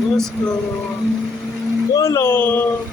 Diyos ko. Tulong!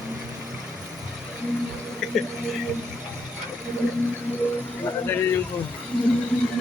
Nakaganyan yung ko.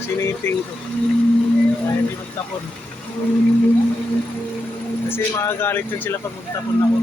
Siniting ko. Kaya hindi magtapon. Kasi makagalit yun sila pag magtapon ako.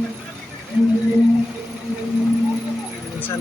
Minsan,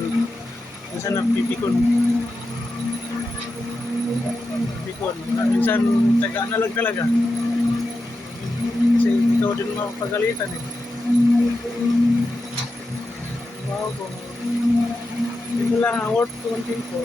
minsan napipikon. Pikon. Minsan, taga na lang talaga. Kasi ikaw din mapagalitan eh. Wow, kung ito lang ang worth kunting ko.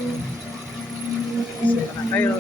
Kasi na kayo.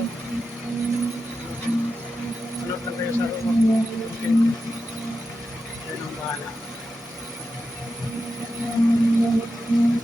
Ano lang kayo sa rumah ko. Kunting. Yan ang bahala.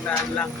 Daan lang.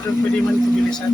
Pero pwede man ito bilisan.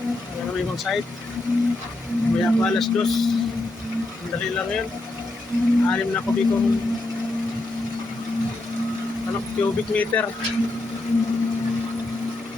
Ano may ibang site. Maya pa alas dos. Ang dali lang yun. Anim na kubikong ano, cubic meter.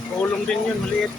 Kulong din yun, maliit.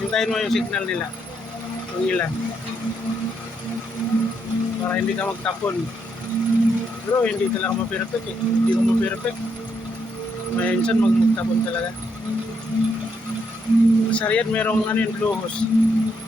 Hintayin mo yung signal nila. Kung ilan. Para hindi ka magtapon. Pero hindi talaga ma-perfect eh. Hindi ko ma-perfect. May minsan mag magtapon talaga. Sa Riyadh merong ano yung luhos.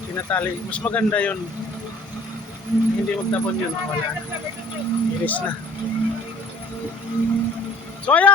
Tinatali. Mas maganda yon Hindi magtapon yun. Wala. Inis na. Soya!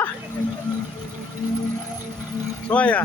Soya!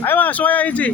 Ay mga soya iti.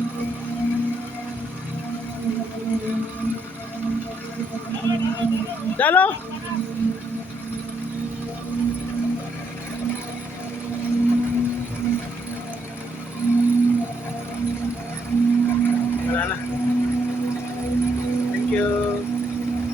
Dalo? Wala na. Thank you.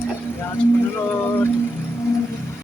Salamat sa panonood.